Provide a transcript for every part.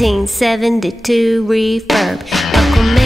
1972 refurb. Documento.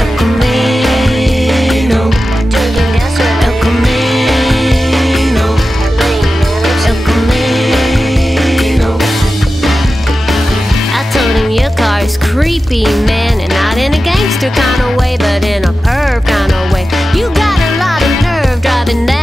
Documento. Documento. Documento. I told him your car is creepy, man, and not in a gangster kind of way, but in a perv kind of way. You got a lot of nerve driving that.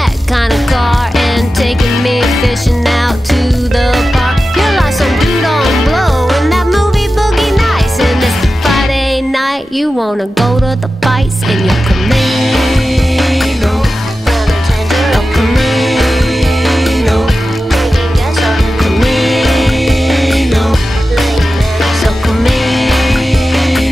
wanna go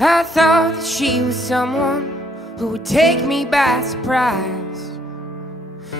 I thought that she was someone who would take me by surprise.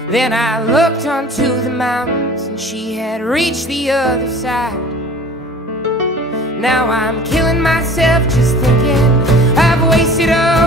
Then I looked onto the mountains and she had reached the other side. Now I'm killing myself just thinking I've wasted all.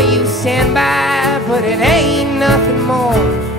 you stand by, but it ain't nothing more.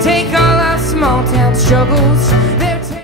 Take all our small town struggles.